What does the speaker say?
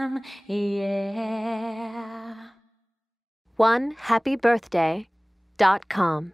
awesome, yeah. One happy birthday dot com.